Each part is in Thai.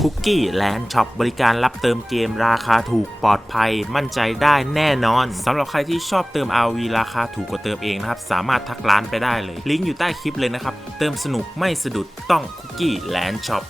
คุกกี้แลนด์ช็อปบริการรับเติมเกมราคาถูกปลอดภัย มั่นใจได้แน่นอนสำหรับใครที่ชอบเติม RV ราคาถูกกว่าเติมเองนะครับ สามารถทักร้านไปได้เลย ลิงก์อยู่ใต้คลิปเลยนะครับ เติมสนุกไม่สะดุดต้องคุกกี้แลนด์ช็อป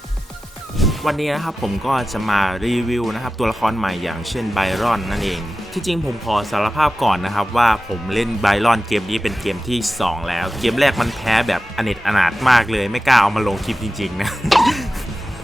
วันนี้นะครับผมก็จะมารีวิวนะครับตัวละครใหม่อย่างเช่นไบรอนนั่นเอง ที่จริงผมขอสารภาพก่อนนะครับว่าผมเล่นไบรอนเกมนี้เป็นเกมที่ 2 แล้ว เกมแรกมันแพ้แบบอเนจอนาถมากเลย ไม่กล้าเอามาลงคลิปจริงๆนะ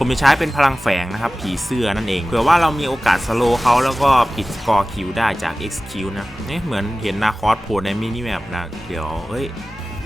ผมจะใช้เป็นพลังแฝงนะครับ ผีเสื้อนั่นเองเผื่อว่าเรามีโอกาสสโลเขาแล้วก็ปิดสกอร์คิวได้จาก XQ นะเนี่ยเหมือนเห็นนาคอสโผล่ในมินิแมปนะเดี๋ยวเอ้ย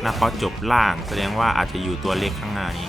นาคอสจบล่างแสดงว่าอาจจะอยู่ตัวเลขข้างหน้านี้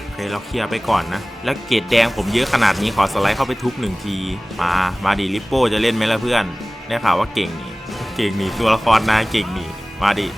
โอเคเราเคลียร์ไปก่อนนะ แล้วเกรดแดงผมเยอะขนาดนี้ขอสไลด์เข้าไปทุบหนึ่งที มา มาดิลิปโป้จะเล่นไหมล่ะเพื่อน ได้ข่าวว่าเก่งนี่ เก่งนี่ตัวละครนายเก่งนี่ มาดิ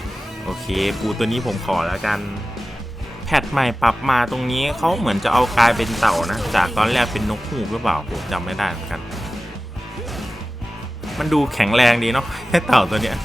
โอเค ปูตัวนี้ผมขอแล้วกัน แพทใหม่ปรับมาตรงนี้เขาเหมือนจะเอากลายเป็นเต่านะ จากตอนแรกเป็นนกฮูกหรือเปล่าผมจำไม่ได้เหมือนกัน มันดูแข็งแรงดีเนาะเต่าตัวเนี้ย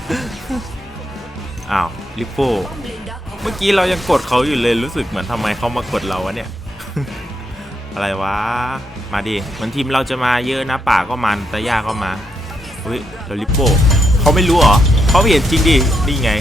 อ้าวลิปโป้เมื่อกี้เรายังกดเขาอยู่เลยรู้สึกเหมือนทำไมเขามากดเราวะเนี่ย อะไรวะ มาดิเหมือนทีมเราจะมาเยอะนะป่าก็มันตะย่าก็มาเฮ้ยเราลิปโป้เขาไม่รู้เหรอเขาไม่เห็นจริงดินี่ไง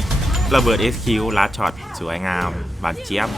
ระเบิด SQ ลัดช็อตสวยงาม บาดเจี๊ยบ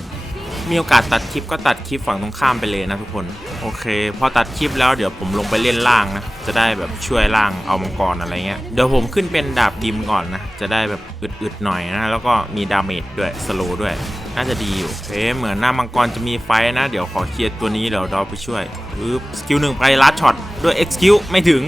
มีโอกาสตัดคลิปก็ตัดคลิปฝั่งตรงข้ามไปเลยนะทุกคน โอเค พอตัดคลิปแล้วเดี๋ยวผมลงไปเล่นล่างนะ จะได้แบบช่วยล่างเอามังกรอะไรเงี้ย เดี๋ยวผมขึ้นเป็นดาบดิมก่อนนะ จะได้แบบอึดๆหน่อยนะ แล้วก็มีดาเมจด้วยสโลด้วย น่าจะดีอยู่เอ๊เหมือนหน้ามังกรจะมีไฟนะ เดี๋ยวขอเคลียร์ตัวนี้เดี๋ยวเราไปช่วยปึ๊บสกิลหนึ่งไปลัดช็อตด้วย X คิวไม่ถึง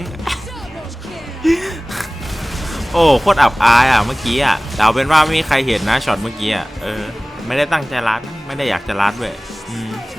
โอ้โคตรอับอายอะเมื่อกี้อะเดาเป็นว่าไม่มีใครเห็นนะช็อตเมื่อกี้อะเออไม่ได้ตั้งใจรัดนะไม่ได้อยากจะรัดด้วย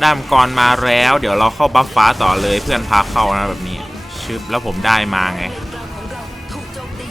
ด้ามกรมาแล้ว เดี๋ยวเราเข้าบัฟฟ้าต่อเลยเพื่อนพาเข้านะแบบนี้ชึบแล้วผมได้มาไง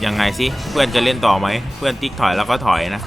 ยังไงสิเพื่อนจะเล่นต่อไหมเพื่อนติ๊กถอยแล้วก็ถอยนะ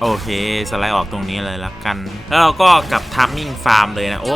โอเคสไลด์ออกตรงนี้เลยละกัน แล้วเราก็กลับทัมมิ่งฟาร์มเลยนะโอ้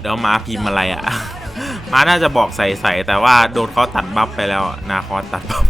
เดี๋ยวมาพิมพ์อะไรอะ มาน่าจะบอกใส่ใส่แต่ว่าโดนเขาตัดบัฟไปแล้วอะนาคอตัดบัฟ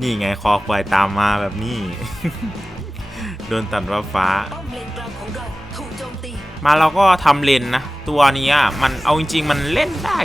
นี่ไงคอควายตามมาแบบนี้ โดนตัดบัฟฟ้า มาเราก็ทำเลนนะ ตัวนี้มันเอาจริงๆมันเล่นได้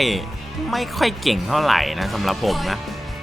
ไม่ค่อยเก่งเท่าไหร่นะสำหรับผมนะ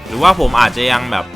หรือว่าผมอาจจะยังแบบ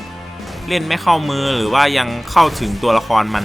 เล่นไม่เข้ามือหรือว่ายังเข้าถึงตัวละครมัน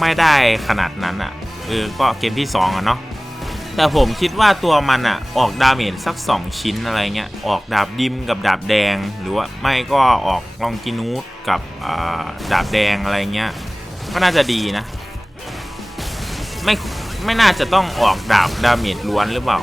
ไม่ได้ขนาดนั้นอะ่ะเออก็เกมที่2อะเนาะ แต่ผมคิดว่าตัวมันอะ่ะออกดาเมจสัก 2 ชิ้นอะไรเงี้ย ออกดาบดิมกับดาบแดง หรือว่าไม่ก็ออกลองกินูสกับอ่าดาบแดงอะไรเงี้ย ก็น่าจะดีนะ ไม่ไม่น่าจะต้องออกดาบดาเมจล้วนหรือเปล่า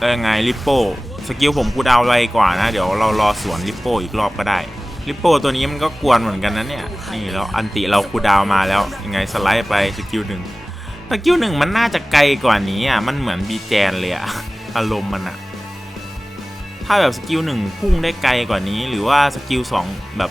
เออไงลิปโป้สกิลผมกูดาวไวกว่านะ เดี๋ยวเรารอสวนลิปโป้อีกรอบก็ได้ลิปโป้ตัวนี้มันก็กวนเหมือนกันนะเนี่ย นี่แล้วอันติเราคูดาวมาแล้วยังไงสไลด์ไปสกิลหนึ่ง สกิลหนึ่งมันน่าจะไกลกว่านี้อะ มันเหมือนบีแจนเลยอะ อารมณ์มันอะ ถ้าแบบสกิลหนึ่งพุ่งได้ไกลกว่านี้ หรือว่าสกิลสองแบบ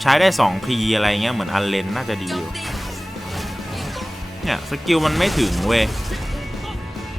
ใช้ได้2พีอะไรเงี้ยเหมือนอันเลนน่าจะดีอยู่ เนี่ยสกิลมันไม่ถึงเว้ย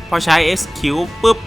พอใช้ SQ ปุ๊บ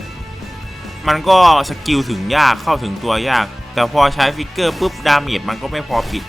มันก็สกิลถึงยากเข้าถึงตัวยาก แต่พอใช้ฟิกเกอร์ปุ๊บดาเมจมันก็ไม่พอปิด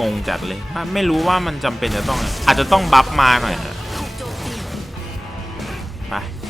งงจัดเลย ไม่รู้ว่ามันจำเป็นจะต้อง อาจจะต้องบัฟมาหน่อยนะ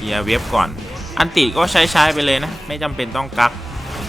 ลียร์เว็บก่อน อันติก็ใช้ใช้ไปเลยนะ ไม่จำเป็นต้องกัก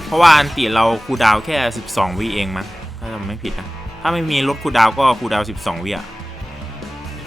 เพราะว่าอันติเราคูดาวแค่ 12 วิเองมั้งถ้าจำไม่ผิดนะถ้าไม่มีลดคูดาวก็คูดาว 12 วิอะ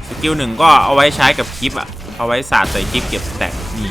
สกิลหนึ่งก็เอาไว้ใช้กับคลิปอะเอาไว้สาดใส่คลิปเก็บสแต็กนี่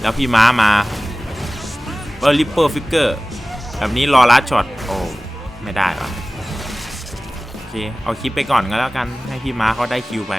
แล้วพี่ม้ามาเออริปเปอร์ฟิกเกอร์แบบนี้รอลัดช็อตโอ้ไม่ได้หรอโอเคเอาคลิปไปก่อนก็แล้วกันให้พี่ม้าเขาได้คิวไป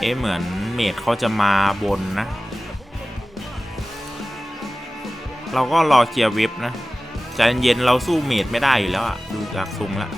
เอ๊ะเหมือนเมดเขาจะมาบนนะ เราก็รอเคลียร์เว็บนะใจเย็นเราสู้เมดไม่ได้อยู่แล้วอะดูจากทรงละ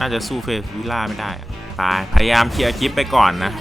น่าจะสู้เฟสวิล่าไม่ได้อะไปพยายามเคลียร์คลิปไปก่อนนะ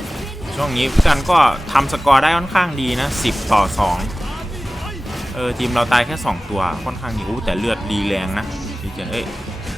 ช่วงนี้พี่กันก็ทำสกอร์ได้ค่อนข้างดีนะ 10 ต่อ 2 เออทีมเราตายแค่ 2 ตัวค่อนข้างดีอู้แต่เลือดดีแรงนะดีจังเอ้ย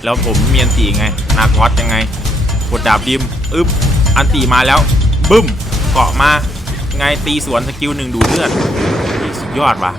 แล้วผมเมียนตีไงนาคอสยังไงกดดาบดิมอึ๊บอันตีมาแล้วบึ้ม เกาะมาไงตีสวนสกิลหนึ่งดูเลือดสุดยอดว่ะ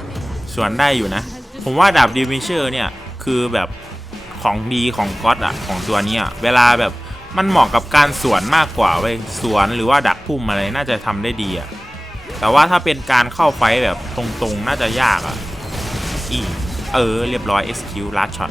สวนได้อยู่นะ ผมว่าดาบดิวิเชอร์เนี่ย คือแบบของดีของก๊อตอะของตัวนี้เวลาแบบมันเหมาะกับการสวนมากกว่าเว้ยสวนหรือว่าดักพุ่มอะไรน่าจะทำได้ดีอะแต่ว่าถ้าเป็นการเข้าไฟแบบตรงๆ น่าจะยากอะอีเออ เรียบร้อย SQ ลัดช็อต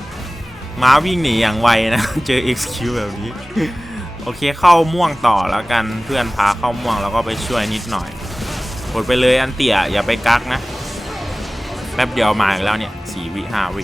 ม้าวิ่งหนีอย่างไวนะ เจอ XQ แบบนี้ โอเคเข้าม่วงต่อแล้วกันเพื่อนพาเข้าม่วงแล้วก็ไปช่วยนิดหน่อยกดไปเลยอันเตี่ยอย่าไปกักนะแป๊บเดียวมาอีกแล้วเนี่ยสี่วิห้าวิ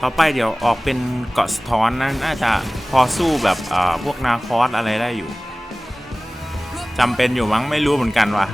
ต่อไปเดี๋ยวออกเป็นเกาะสะท้อนนะน่าจะพอสู้แบบเอ่อพวกนาคอสอะไรได้อยู่จำเป็นอยู่มั้งไม่รู้เหมือนกันว่ะ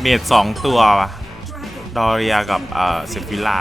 เมดสองตัวว่ะดอเรียกับเอ่อเซฟิล่า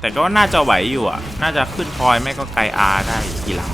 แต่ก็น่าจะไหวอยู่อะ น่าจะขึ้นทอยไม่ก็ไกลอาได้ทีหลัง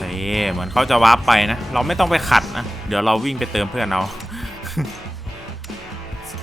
เคเหมือนเขาจะวาร์ปไปนะ เราไม่ต้องไปขัดนะ เดี๋ยวเราวิ่งไปเติมเพื่อนเอา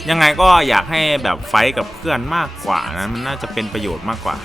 ยังไงก็อยากให้แบบไฟกับเพื่อนมากกว่านะมันน่าจะเป็นประโยชน์มากกว่า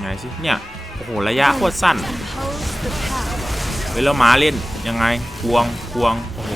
ไงสิเนี่ยโอ้โหระยะโคตรสั้นเวลาม้าเล่นยังไงควงควงโอ้โห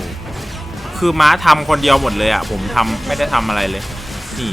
คือม้าทำคนเดียวหมดเลยอะผมทำไม่ได้ทำอะไรเลยนี่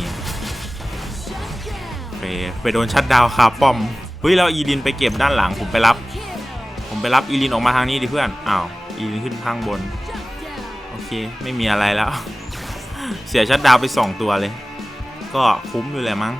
ไปไปโดนชัดดาวคาป้อม ฮ้ยแล้วอีลินไปเก็บด้านหลังผมไปรับ ผมไปรับอีลินออกมาทางนี้ดิเพื่อนอ้าวอีลินขึ้นข้างบนโอเคไม่มีอะไรแล้ว เสียชัดดาวไปสองตัวเลย ก็คุ้มอยู่แหละมั้ง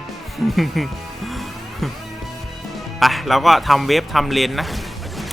ไปเราก็ทำเวฟทำเลนนะ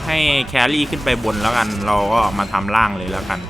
ให้แครี่ขึ้นไปบนแล้วกัน เราก็มาทำล่างเลยแล้วกัน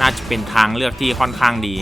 น่าจะเป็นทางเลือกที่ค่อนข้างดี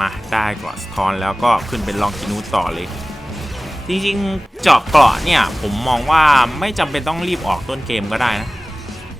มาได้ก่อนสทอนแล้วก็ขึ้นเป็นลองกินูต่อเลย จริง เจาะเกราะเนี่ยผมมองว่าไม่จำเป็นต้องรีบออกต้นเกมก็ได้นะ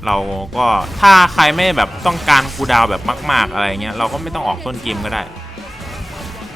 เราก็ถ้าใครไม่แบบต้องการคูดาวแบบมาก ๆอะไรเงี้ยเราก็ไม่ต้องออกต้นเกมก็ได้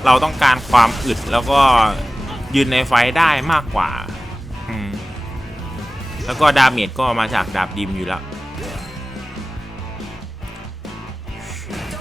เราต้องการความอึดแล้วก็ยืนในไฟได้มากกว่าอืมแล้วก็ดาเมจก็มาจากดาบดิมอยู่แล้ว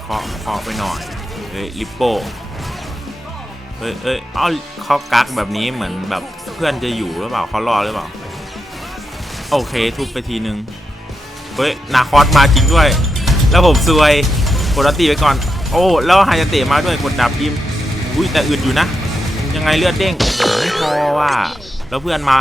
เคาะเคาะไปหน่อยเฮ้ยลิปโป้ เฮ้ยเอ้ยเอาเขากักแบบนี้เหมือนแบบเพื่อนจะอยู่หรือเปล่าเขารอหรือเปล่า โอเคทุบไปทีนึง เฮ้ย นาคอสมาจริงด้วย แล้วผมซวยกดอัลติไปก่อน โอ้ แล้วไฮยาเตะมาด้วยกดดับยิมอุ้ยแต่อึดอยู่นะ ยังไงเลือดเด้งไม่พอว่า แล้วเพื่อนมา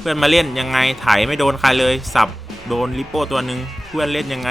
เพื่อนมาเล่นยังไงไถไม่โดนใครเลย สับโดนลิปโป้ตัวหนึ่งเพื่อนเล่นยังไง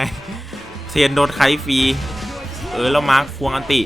เทนโดนไครฟรี เออแล้วมาร์ควงอันติ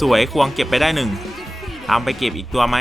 สวยควงเก็บไปได้หนึ่งตามไปเก็บอีกตัวไหม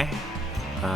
อ่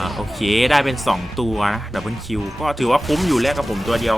อโอเคได้เป็น 2 ตัวนะดับเบิลคิวก็ถือว่าคุ้มอยู่แล้วกับผมตัวเดียว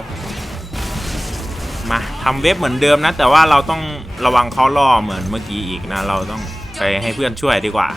มาทำเว็บเหมือนเดิมนะ แต่ว่าเราต้องระวังเขาล่อเหมือนเมื่อกี้อีกนะ เราต้องไปให้เพื่อนช่วยดีกว่า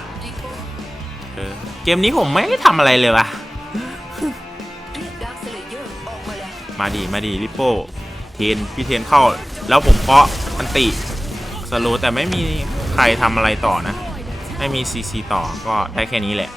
เออเกมนี้ผมไม่ได้ทำอะไรเลยวะมาดีมาดีลิปโป้เทนพี่เทนเข้า แล้วผมเคาะอันติสโลแต่ไม่มี ใครทำอะไรต่อนะ ไม่มีซีซีต่อก็ได้แค่นี้แหละ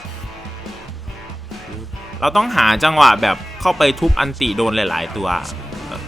เราต้องหาจังหวะแบบเข้าไปทุบอันติโดนหลาย ๆ ตัว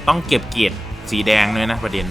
ต้องเก็บเกียรติสีแดงด้วยนะประเด็น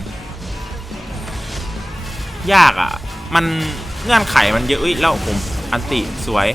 ยากอะ่ะ มันเงื่อนไขมันเยอะอุ๊ยแล้วผมอันติสวย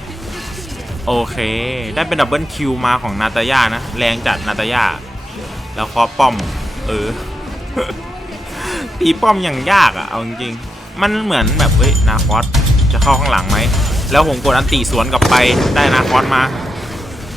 โอเค ได้เป็นดับเบิลคิวมาของนาตาย่านะ แรงจัดนาตาย่าแล้วคอป้อม เออตีป้อมอย่างยากอะ่ะ เอาจริงๆ มันเหมือนแบบเฮ้ยนาคอสจะเข้าข้างหลังไหม แล้วผมกดอันติสวนกลับไปได้นาคอสมา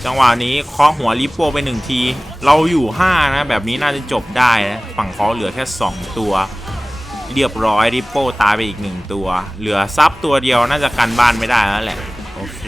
จังหวะนี้เคาะหัวลิปโป้ไปหนึ่งที เราอยู่ 5 นะ แบบนี้น่าจะจบได้นะฝั่งเขาเหลือแค่ 2 ตัว เรียบร้อยริปโป้ตายไปอีก1ตัว เหลือซับตัวเดียวน่าจะกันบ้านไม่ได้แล้วแหละโอเค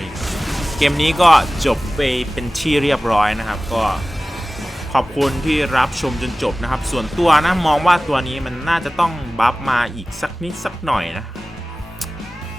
เกมนี้ก็จบไปเป็นที่เรียบร้อยนะครับก็ อบคุณที่รับชมจนจบนะครับ ส่วนตัวนะมองว่าตัวนี้มันน่าจะต้องบัฟมาอีกสักนิดสักหน่อยนะ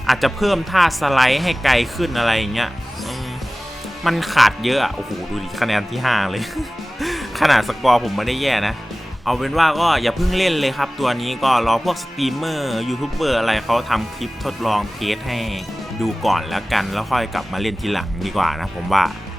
อาจจะเพิ่มท่าสไลด์ให้ไกลขึ้นอะไรอย่างเงี้ยมมันขาดเยอะอะโอ้โหดูดิคะแนนที่ 5 เลย ขนาดสกอร์ผมไม่ได้แย่นะ เอาเป็นว่าก็อย่าเพิ่งเล่นเลยครับ ตัวนี้ก็รอพวกสตรีมเมอร์ยูทูบเบอร์อะไรเขาทำคลิปทดลองเทสให้ดูก่อนแล้วกันแล้วค่อยกลับมาเล่นทีหลังดีกว่านะผมว่า